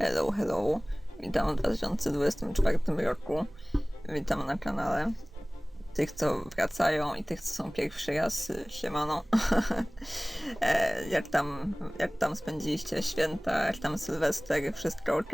Hello, hello. Witam w 2024 roku. Witam na kanale. Tych, co wracają i tych, co są pierwszy raz, siemano. E, jak, tam, jak tam spędziliście święta, jak tam Sylwester, wszystko ok?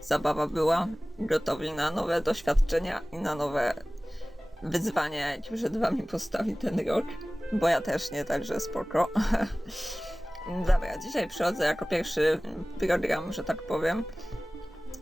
Zabawa była? Gotowi na nowe doświadczenia i na nowe wyzwania, jakie przed wami postawi ten rok? Bo ja też nie, także spoko. Dobra, dzisiaj przychodzę jako pierwszy program, że tak powiem.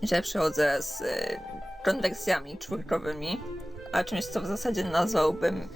Dzisiaj przychodzę z y, konwersjami czwórkowymi, a czymś, co w zasadzie nazwałbym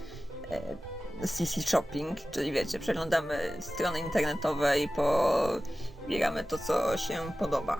CC Shopping, czyli wiecie, przeglądamy strony internetowe i pobieramy to, co się podoba.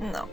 No.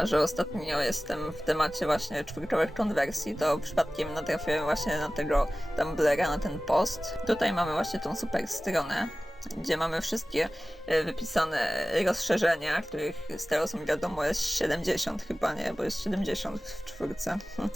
Że ostatnio jestem w temacie właśnie czwórkowych konwersji, to przypadkiem natrafiłem właśnie na tego Tumblera, na ten post. Tutaj mamy właśnie tą super stronę, gdzie mamy wszystkie e, wypisane rozszerzenia, których z tego są wiadomo jest 70 chyba, nie? Bo jest 70 w czwórce.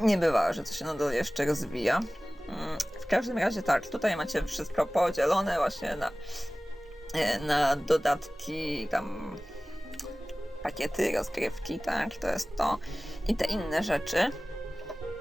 Nie bywa, że to się nadal jeszcze rozwija. Mm, W każdym razie tak, tutaj macie wszystko podzielone właśnie na, e, na dodatki, tam pakiety, rozgrywki, tak, to jest to i te inne rzeczy.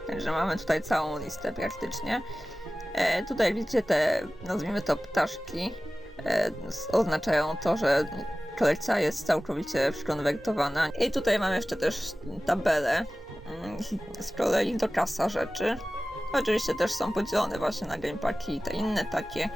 Także mamy tutaj całą listę praktycznie. E, tutaj widzicie te, nazwijmy to ptaszki, e, oznaczają to, że kolekcja jest całkowicie przekonwertowana. I tutaj mamy jeszcze też tabelę mm, z kolei do kasa rzeczy. Oczywiście też są podzielone właśnie na gamepaki i te inne takie.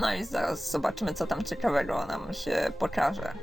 No i zaraz zobaczymy, co tam ciekawego nam się pokaże.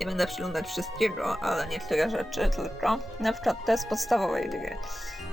Nie będę przyglądać wszystkiego, ale niektóre rzeczy tylko. Na przykład te z podstawowej gry.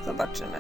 Zobaczymy.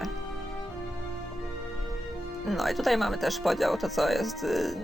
No i tutaj mamy też podział to, co jest, y,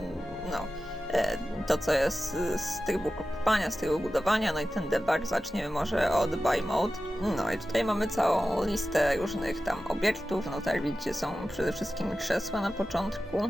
no, e, to, co jest z trybu kupowania, z trybu budowania, no i ten debug zaczniemy może od buy mode. No i tutaj mamy całą listę różnych tam obiektów, no tak widzicie są przede wszystkim krzesła na początku,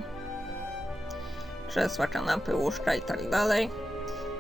krzesła, kanapy, łóżka i tak dalej.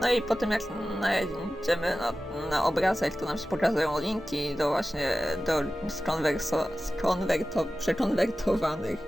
No i po tym jak najedziemy na, na obrazek, to nam się pokazują linki do właśnie do skonwerso, skonwerto, przekonwertowanych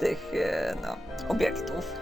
tych e, no, obiektów.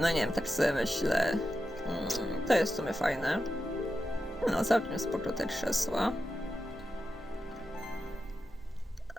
No nie wiem, tak sobie myślę. Mm, to jest w sumie fajne. No, całkiem spoko te krzesła.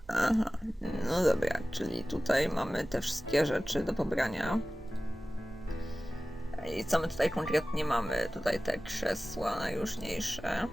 Aha, no dobra, czyli tutaj mamy te wszystkie rzeczy do pobrania. I co my tutaj konkretnie mamy? Tutaj te krzesła najróżniejsze.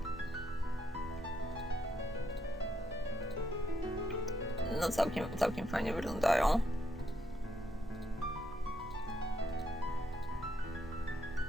No całkiem, całkiem fajnie wyglądają.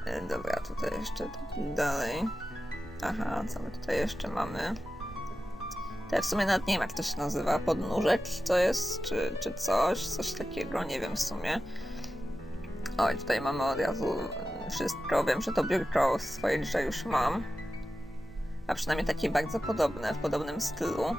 E, Dobra, tutaj jeszcze dalej. Aha, co my tutaj jeszcze mamy? Ja w sumie nawet nie wiem jak to się nazywa, podnóżek to jest, czy, czy coś, coś takiego, nie wiem w sumie. Oj, tutaj mamy od razu wszystko. Wiem, że to biurko swoje grze już mam. A przynajmniej takie bardzo podobne, w podobnym stylu.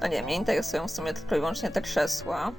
No nie, mnie interesują w sumie tylko i wyłącznie te krzesła.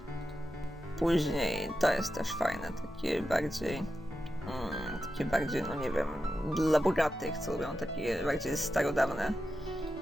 Później to jest też fajne, takie bardziej. Mm, takie bardziej, no nie wiem, dla bogatych, co lubią takie bardziej starodawne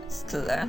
style.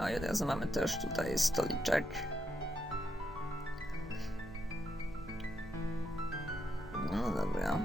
O, i od razu mamy też tutaj stoliczek. No dobra.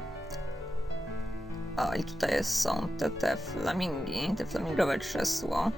O, i tutaj są te, te flamingi, te flamingowe krzesło.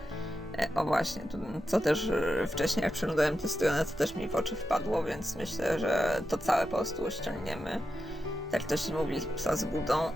E, o właśnie, tu, co też e, wcześniej jak przeglądałem tę stronę, to też mi w oczy wpadło, więc myślę, że to całe po prostu ściągniemy. Tak to się mówi, psa z budą.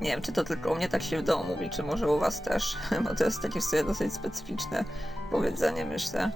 Nie wiem, czy to tylko u mnie tak się w domu mówi, czy może u was też, bo to jest takie w sobie dosyć specyficzne powiedzenie, myślę.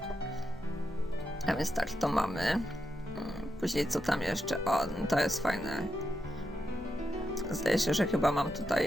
A więc tak, to mamy. Później co tam jeszcze? O, to jest fajne. Zdaje się, że chyba mam tutaj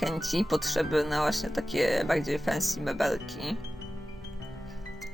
chęci, potrzeby na właśnie takie bardziej fancy mebelki.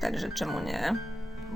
Także czemu nie?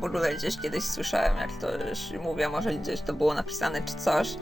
W ogóle gdzieś kiedyś słyszałem, jak ktoś mówi, a może gdzieś to było napisane czy coś,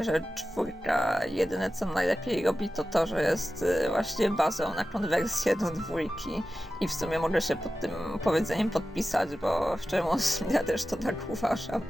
że czwórka jedyne co najlepiej robi to to, że jest e, właśnie bazą na konwersję do dwójki i w sumie mogę się pod tym powiedzeniem podpisać, bo szczerze mówiąc ja też to tak uważam.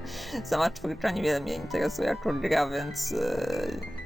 Sama czwórka niewiele mnie interesuje jako gra, więc e,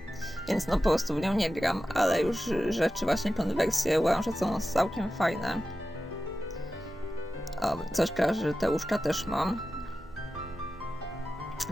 więc no po prostu w nią nie gram, ale już rzeczy właśnie konwersje uważam, że są całkiem fajne. O, coś kojarzy, te łóżka też mam.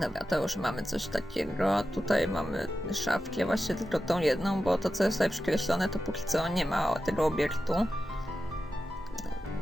Dobra, to już mamy coś takiego. Tutaj mamy szafkę, właśnie tylko tą jedną, bo to co jest tutaj przekreślone, to póki co nie ma tego obiektu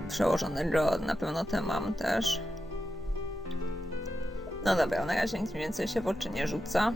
przełożonego. Na pewno te mam też. No dobra, na razie nic więcej się w oczy nie rzuca.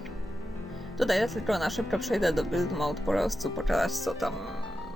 Tutaj ja tylko na szybko przejdę do build mode po prostu pokazać co tam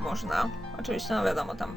można. Oczywiście no wiadomo tam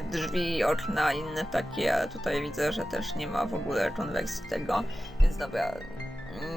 drzwi, okna, inne takie, ale tutaj widzę, że też nie ma w ogóle konwersji tego, więc dobra,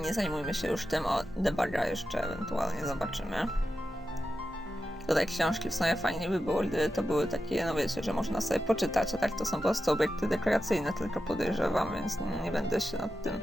nie zajmujmy się już tym, o debuga jeszcze ewentualnie zobaczymy. Tutaj książki w sumie fajnie by było, gdyby to były takie, no wiecie, że można sobie poczytać, a tak to są po prostu obiekty dekoracyjne, tylko podejrzewam, więc nie będę się nad tym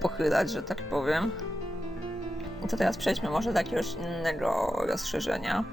pochylać, że tak powiem. I to teraz przejdźmy może do jakiegoś innego rozszerzenia.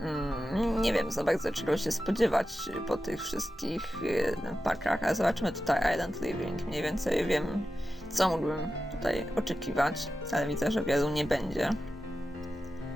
Mm, nie wiem za bardzo czego się spodziewać po tych wszystkich y, pakach, ale zobaczymy tutaj Island Living. Mniej więcej wiem, co mógłbym tutaj oczekiwać, ale widzę, że wielu nie będzie.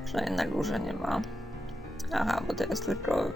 Przynajmniej na górze nie ma. Aha, bo to jest tylko...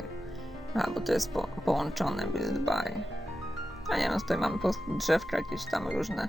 Aha, bo to jest po, połączone build by. A nie, no tutaj mamy po drzewka jakieś tam różne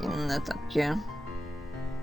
inne takie.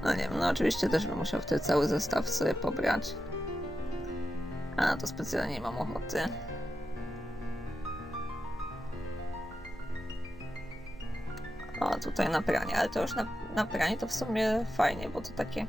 No nie wiem, no oczywiście też bym musiał wtedy cały zestaw sobie pobrać. A to specjalnie nie mam ochoty. O, tutaj na pranie, ale to już na, na pranie to w sumie fajnie, bo to takie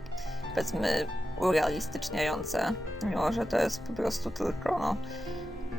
powiedzmy urealistyczniające, mimo że to jest po prostu tylko no,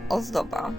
ozdoba.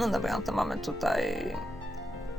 No dobra, no to mamy tutaj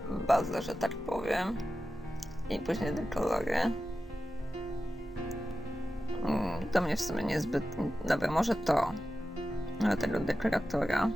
bazę, że tak powiem. I później te kolory. Mm, To mnie w sumie niezbyt... Dobra, może to. Tego dekoratora.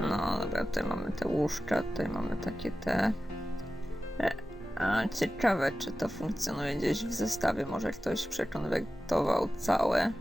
No dobra, tutaj mamy te łóżka, tutaj mamy takie te... E, A ciekawe, czy to funkcjonuje gdzieś w zestawie. Może ktoś przekonwertował całe.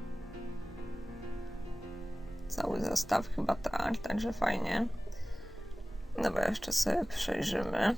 Cały zestaw chyba tak, także fajnie. Dobra, jeszcze sobie przejrzymy.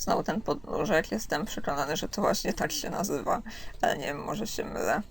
Znowu ten podnóżek. Jestem przekonany, że to właśnie tak się nazywa, ale nie wiem, może się mylę.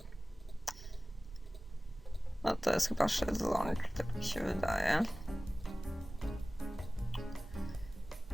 No to jest chyba szezlong, tak mi się wydaje.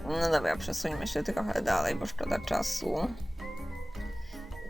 No dobra, przesuńmy się trochę dalej, bo szkoda czasu.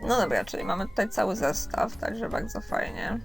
No dobra, czyli mamy tutaj cały zestaw, także bardzo fajnie.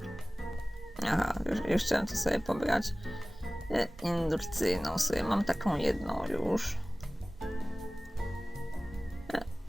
Aha, już, już chciałem to sobie pobrać. E, Indukcyjną sobie, mam taką jedną już.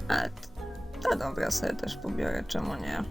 Ale to dobra, sobie też pobiorę, czemu nie?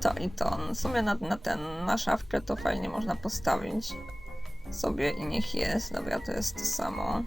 To i to. W sumie na, na ten, na szafkę to fajnie można postawić sobie i niech jest. Dobra, to jest to samo.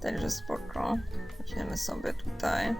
Także spoko. Weźmiemy sobie tutaj.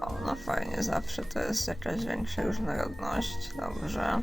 O, no fajnie, zawsze to jest jakaś większa różnorodność. Dobrze.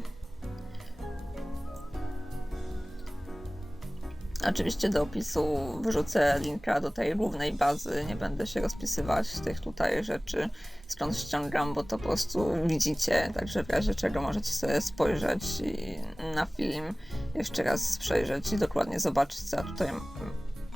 Oczywiście do opisu wrzucę linka do tej głównej bazy. Nie będę się rozpisywać tych tutaj rzeczy, skąd ściągam, bo to po prostu widzicie. Także w razie czego możecie sobie spojrzeć i na film, jeszcze raz przejrzeć i dokładnie zobaczyć, co ja tutaj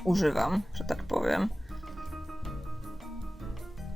używam, że tak powiem.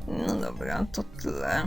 No dobra, to tyle.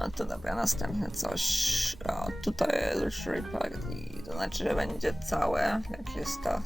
No to dobra, następne coś. O, tutaj Luxury Party, to znaczy, że będzie całe, jak jest ta,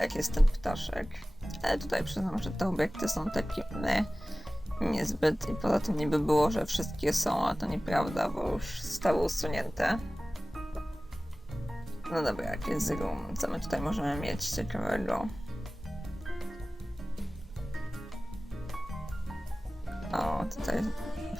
jak jest ten ptaszek. Ale tutaj przyznam, że te obiekty są takie ne, niezbyt i poza tym niby było, że wszystkie są, a to nieprawda, bo już zostały usunięte. No dobra, jak jest room, co my tutaj możemy mieć ciekawego? O, tutaj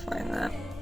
fajne.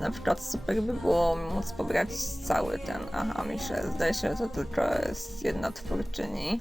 Na przykład super by było móc pobrać cały ten. Aha, Michelle, zdaje się, że to tylko jest jedna twórczyni.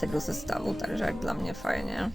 Tego zestawu, także jak dla mnie fajnie.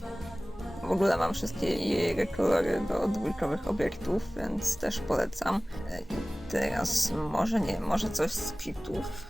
W ogóle mam wszystkie jej kolory do dwójkowych obiektów, więc też polecam. E, I teraz może nie, może coś z kitów.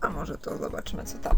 A może to zobaczymy, co tam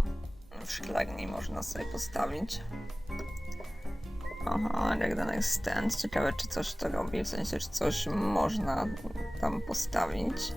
szklarni można sobie postawić. Aha, dany stand. Ciekawe, czy coś to robi, w sensie, czy coś można tam postawić.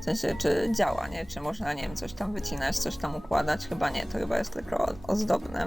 W sensie, czy działa, nie? Czy można, nie wiem, coś tam wycinać, coś tam układać? Chyba nie, to chyba jest tylko ozdobne.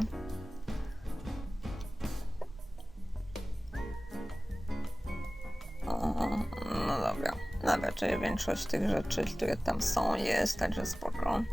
Czyli większość tych rzeczy, które tam są, jest, także spoko.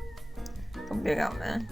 Pobieramy.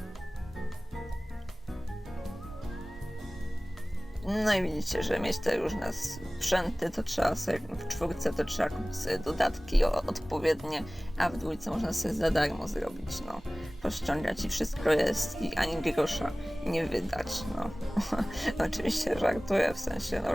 No i widzicie, że mieć te różne sprzęty, to trzeba sobie, w czwórce to trzeba kupić sobie dodatki odpowiednie, a w dwójce można sobie za darmo zrobić, no. Pościągać i wszystko jest i ani grosza nie wydać, no. Oczywiście żartuję, w sensie, no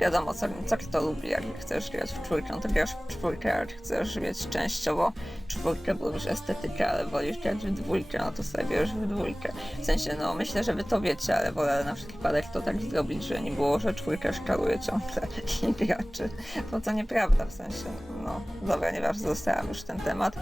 wiadomo, co, co kto lubi, jak chcesz grać w czwórkę, no to grasz w czwórkę, jak chcesz mieć częściowo czwórkę, bo już estetykę, ale wolisz grać w dwójkę, no to sobie bierzesz w dwójkę. W sensie, no myślę, że wy to wiecie, ale wolę na wszelki wypadek to tak zrobić, że nie było, że czwórka szkaluje ciągle i graczy. Bo to nieprawda, w sensie, no dobra, nieważne, zostałam już ten temat.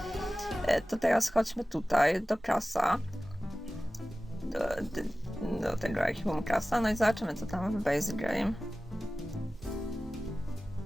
E, To teraz chodźmy tutaj, do kasa. Do, do, do tego archiwum kasa, no i zobaczymy, co tam w base game.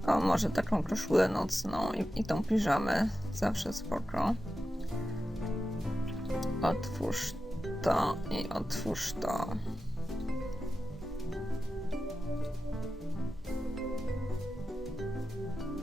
O, może taką koszulę nocną i, i tą piżamę. Zawsze spoko. Otwórz to i otwórz to.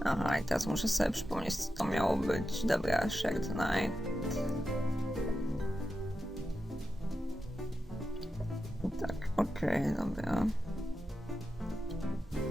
Aha, i teraz muszę sobie przypomnieć, co to miało być. Dobra, Shared Night. Tak, okej, dobra.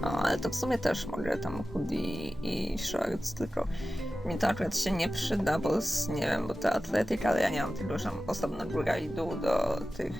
O, ale to w sumie też mogę tam hoodie i shorts, tylko mi to akurat się nie przyda, bo nie wiem, bo to atletyka, ale ja nie mam tego, że mam osobno góra i dół do tych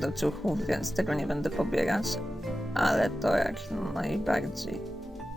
do ciuchów, więc tego nie będę pobierać. Ale to jak najbardziej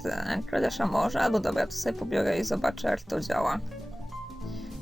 tak, chociaż a może, albo dobra, to sobie pobiorę i zobaczę jak to działa.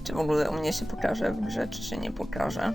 Czy w ogóle u mnie się pokaże w grze, czy się nie pokaże.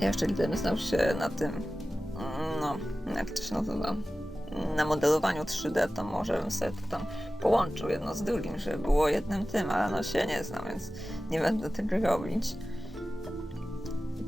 Jeszcze gdybym znał się na tym, no, jak to się nazywa, na modelowaniu 3D, to może bym sobie to tam połączył jedno z drugim, żeby było jednym tym, ale no się nie znam, więc nie będę tego robić.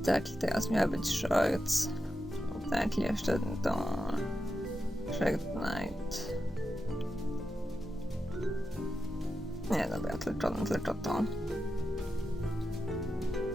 Tak, i teraz miała być shorts. Tak, jeszcze to Shared Night. Nie, dobra, tylko, tylko to.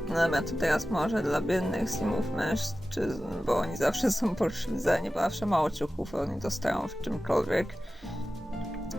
No Dobra, to teraz może dla biednych simów mężczyzn, bo oni zawsze są pokrzywdzeni, bo zawsze mało ciuchów oni dostają w czymkolwiek.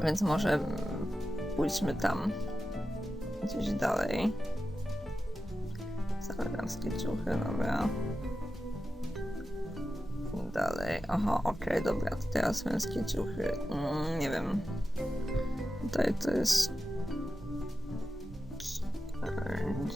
Więc może pójdźmy tam gdzieś dalej. Same damskie ciuchy, dobra. Dalej, aha, okej, dobra, to teraz męskie ciuchy. Mm, nie wiem. Tutaj to jest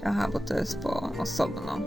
Aha, bo to jest po osobno.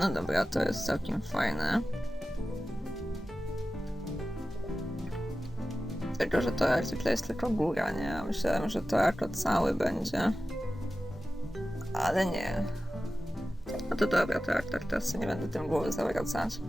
No dobra, to jest całkiem fajne. Tylko, że to jak zwykle jest tylko góra, nie? Myślałem, że to jako cały będzie. Ale nie. No to dobra, to jak tak teraz nie będę tym głowy zawracać.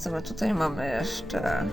Co my tutaj mamy jeszcze?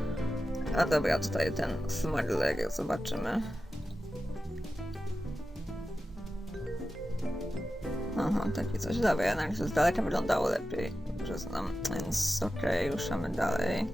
A dobra, tutaj ten smuggler, zobaczymy. Aha, takie coś. Dobra, jednak z daleka wyglądało lepiej, że znam. Więc okej, ruszamy dalej.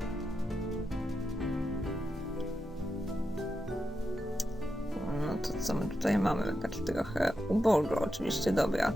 No to co my tutaj mamy? Taki trochę ubogo, oczywiście, dobra.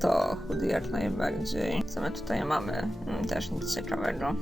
To chudy jak najbardziej. Co my tutaj mamy? Mm, Też nic ciekawego.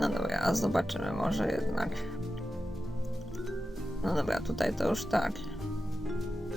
No dobra, a zobaczymy może jednak. No dobra, tutaj to już tak.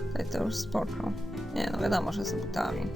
Tutaj to już spoko. Nie, no wiadomo, że z butami.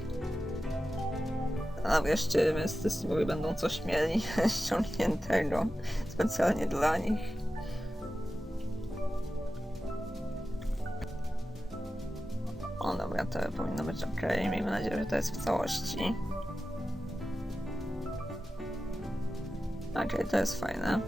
A wreszcie męscy Simowie będą coś mieli ściągniętego specjalnie dla nich. O dobra, to powinno być ok. Miejmy nadzieję, że to jest w całości. Okej, to jest fajne.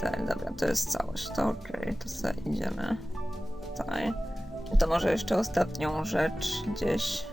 Tak, dobra, to jest całość. To okej, to sobie idziemy tutaj. I to może jeszcze ostatnią rzecz gdzieś.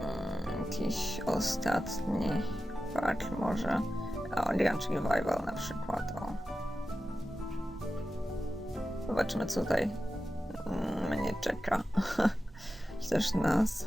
Mm, jakiś ostatni pak może. O, Grunge Revival na przykład. O. Zobaczymy co tutaj mnie czeka. też nas.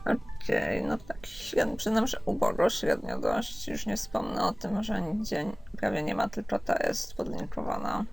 Okej, no tak, średnio, przyznam, że ubogo, średnio dość. Już nie wspomnę o tym, że nigdzie prawie nie ma, tylko ta jest podlinkowana.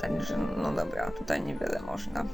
Także, no dobra, tutaj niewiele można.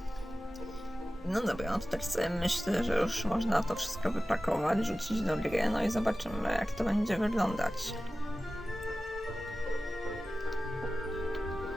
No dobra, no to tak sobie myślę, że już można to wszystko wypakować, rzucić do gry, no i zobaczymy, jak to będzie wyglądać.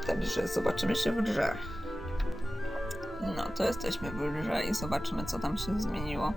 Także zobaczymy się w grze. No, to jesteśmy w grze i zobaczymy, co tam się zmieniło.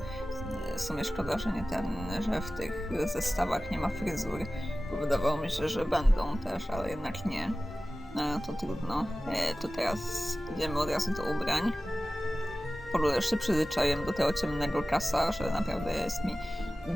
W sumie szkoda, że nie ten, że w tych zestawach nie ma fryzur, wydawało mi się, że będą też, ale jednak nie. No, to trudno. E, to teraz idziemy od razu do ubrań. Ogóle już się przyzwyczaiłem do tego ciemnego kasa, że naprawdę jest mi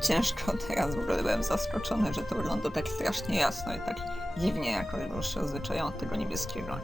ciężko teraz. W ogóle byłem zaskoczony, że to wygląda tak strasznie jasno i tak dziwnie jakoś, bo już się odzwyczaiłem od tego niebieskiego.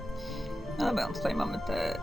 No dobra, tutaj mamy te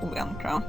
ubranka.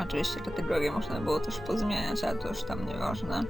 Oczywiście kategorie można było też pozmieniać, ale to już tam nieważne.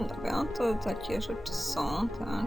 No dobra, to takie rzeczy są, tak.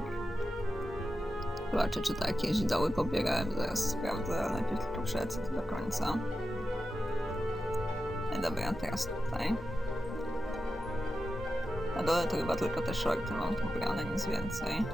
Zobaczę, czy to jakieś doły pobierałem, zaraz sprawdzę, najpierw tylko przelecę to do końca. No dobra, teraz tutaj. Na dole to chyba tylko te shorty mam pobrane, nic więcej.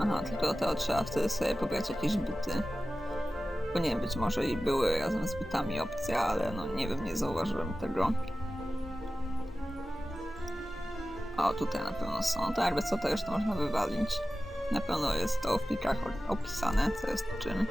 Aha, tylko tego trzeba wtedy sobie pobrać jakieś buty. Bo nie wiem, być może i były razem z butami opcja, ale no nie wiem, nie zauważyłem tego. O, tutaj na pewno są. To jakby co, to to można wywalić. Na pewno jest to w plikach opisane, co jest czym.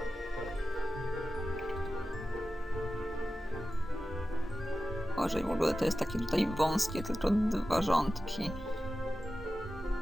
Boże, i w ogóle to jest takie tutaj wąskie, tylko dwa rządki.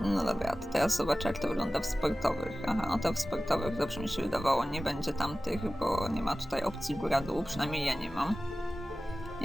No dobra, to teraz zobaczę jak to wygląda w sportowych. Aha, no to w sportowych dobrze mi się wydawało, nie będzie tamtych, bo nie ma tutaj opcji góra-dół, przynajmniej ja nie mam.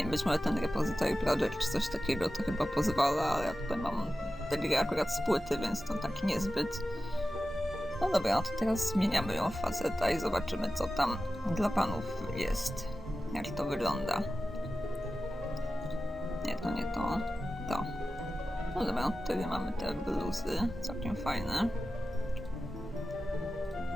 Nie wiem, być może ten repository project czy coś takiego to chyba pozwala, ale ja tutaj mam te gry akurat z płyty, więc to tak niezbyt. No dobra, no to teraz zmieniamy ją w faceta i zobaczymy co tam dla panów jest. Jak to wygląda. Nie, to nie to. To. No dobra, no tutaj mamy te bluzy, całkiem fajne.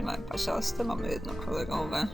Czyli mamy pasiaste, mamy jednokolorowe.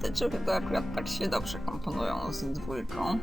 Te ciuchy to akurat tak się dobrze komponują z dwójką.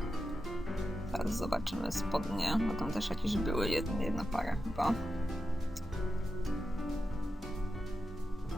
Teraz zobaczymy spodnie, bo tam też jakieś były, jedna, jedna para chyba.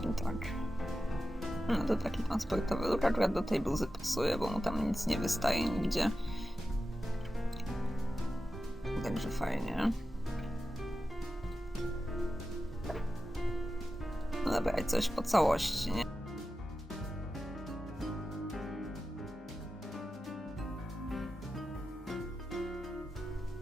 I tak. No to taki transportowy look akurat do tej bluzy pasuje, bo mu tam nic nie wystaje nigdzie. Także fajnie. No dobra, coś po całości, nie?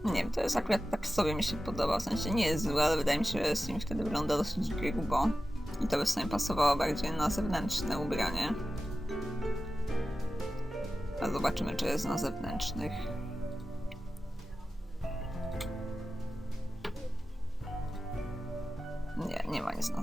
Nie wiem, to jest akurat tak sobie mi się podoba, w sensie nie jest zły, ale wydaje mi się, że Steam wtedy wygląda dosyć grubo. I to by sobie pasowało bardziej na zewnętrzne ubranie. A zobaczymy, czy jest na zewnętrznych.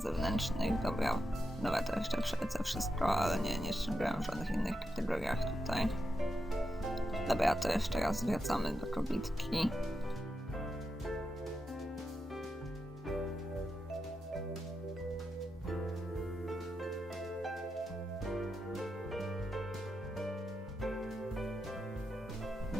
Zewnętrznych, dobra. Dobra, to jeszcze przelecę wszystko, ale nie, nie ściągałem w żadnych innych kategoriach tutaj. Dobra, to jeszcze raz wracamy do kobitki.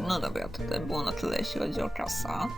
No dobra, to było na tyle, jeśli chodzi o kasa.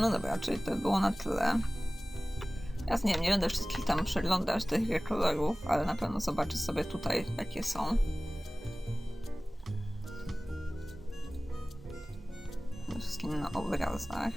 No dobra, czyli to było na tyle. Ja nie wiem, nie będę wszystkich tam przeglądać tych kolorów, ale na pewno zobaczę sobie tutaj, jakie są. Wszystkim na obrazach.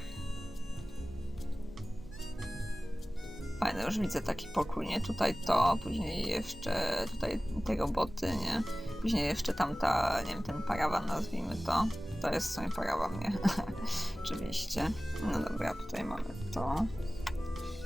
Fajne, już widzę taki pokój, nie? Tutaj to, później jeszcze tutaj te roboty, nie? Później jeszcze tamta, nie wiem, ten parawan nazwijmy to. To jest w sumie parawan, nie? Oczywiście. No dobra, tutaj mamy to.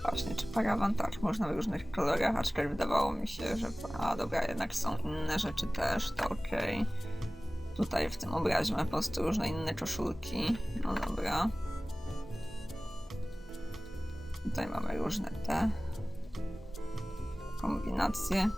Właśnie, czy parawan? Tak, można w różnych kolorach, aczkolwiek wydawało mi się, że... A dobra, jednak są inne rzeczy też, to okej. Tutaj w tym obrazie mamy po prostu różne inne koszulki. No dobra. Tutaj mamy różne te kombinacje.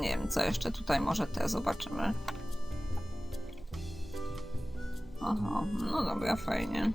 Nie wiem, co jeszcze tutaj może te zobaczymy. No dobra, fajnie.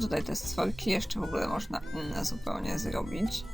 Tutaj te stworki jeszcze w ogóle można inne zupełnie zrobić.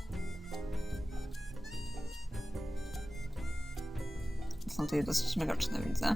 Są tutaj dosyć mroczne, widzę.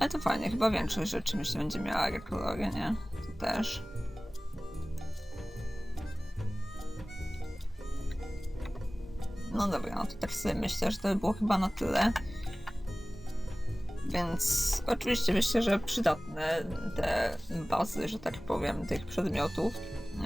Ale to fajnie, chyba większość rzeczy myślę będzie miała kolory, nie? To też. No dobra, no to tak sobie myślę, że to by było chyba na tyle. Więc oczywiście myślę, że przydatne te bazy, że tak powiem, tych przedmiotów.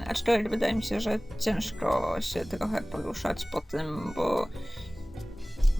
Aczkolwiek wydaje mi się, że ciężko się trochę poruszać po tym, bo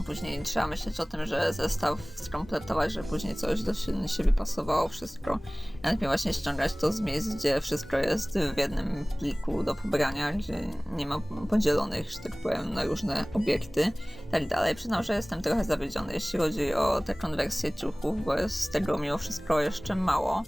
później trzeba myśleć o tym, że zestaw skompletować, że później coś do siebie pasowało, wszystko. Ja najpierw właśnie ściągać to z miejsc, gdzie wszystko jest w jednym pliku do pobrania, gdzie nie ma podzielonych, że tak powiem, na różne obiekty i tak dalej. Przyznam, że jestem trochę zawiedziony, jeśli chodzi o te konwersje ciuchów, bo jest tego mimo wszystko jeszcze mało.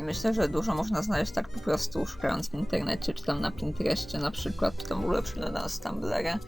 Myślę, że dużo można znaleźć tak po prostu szukając w internecie, czy tam na Pinterestie na przykład, czy tam w ogóle przeglądając Tumblr'a.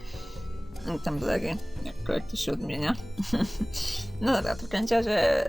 Tumblery, jak to się odmienia. no dobra, to w każdym razie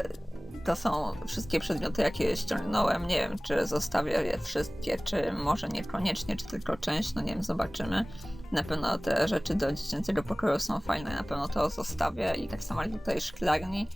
to są wszystkie przedmioty, jakie ściągnąłem. Nie wiem, czy zostawię je wszystkie, czy może niekoniecznie, czy tylko część, no nie wiem, zobaczymy. Na pewno te rzeczy do dziecięcego pokoju są fajne, na pewno to zostawię i tak samo jak tutaj szklarni.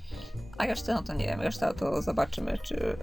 A resztę, no to nie wiem, reszta to zobaczymy, czy,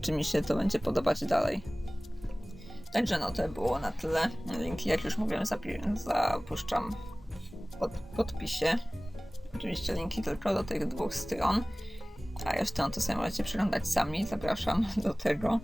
czy mi się to będzie podobać dalej. Także no to było na tyle. Linki, jak już mówiłem, zapuszczam pod, podpisie. Oczywiście linki tylko do tych dwóch stron. A resztę to sobie możecie przeglądać sami. Zapraszam do tego.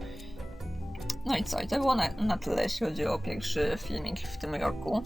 No i co? I to było na, na tyle, jeśli chodzi o pierwszy filmik w tym roku.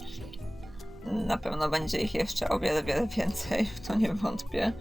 Na pewno będzie ich jeszcze o wiele, wiele więcej, w to nie wątpię.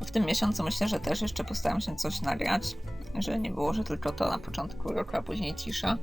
W tym miesiącu myślę, że też jeszcze postaram się coś nagrać, że nie było, że tylko to na początku roku, a później cisza.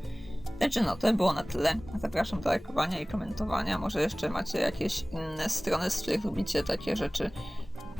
Także no, to było na tyle. Zapraszam do lajkowania i komentowania. Może jeszcze macie jakieś inne strony, z których lubicie takie rzeczy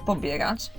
pobierać.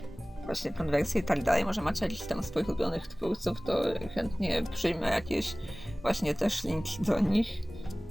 Właśnie konwersje i tak dalej. Może macie jakiś tam swoich ulubionych twórców, to chętnie przyjmę jakieś właśnie też linki do nich.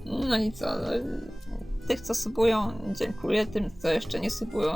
No i co? Tych, co subują, dziękuję. Tym, co jeszcze nie subują,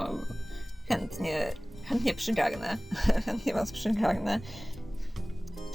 chętnie, chętnie przygarnę. chętnie was przygarnę.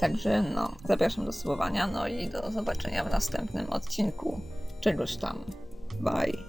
Także no, zapraszam do subowania, no i do zobaczenia w następnym odcinku. Czegoś tam. Bye.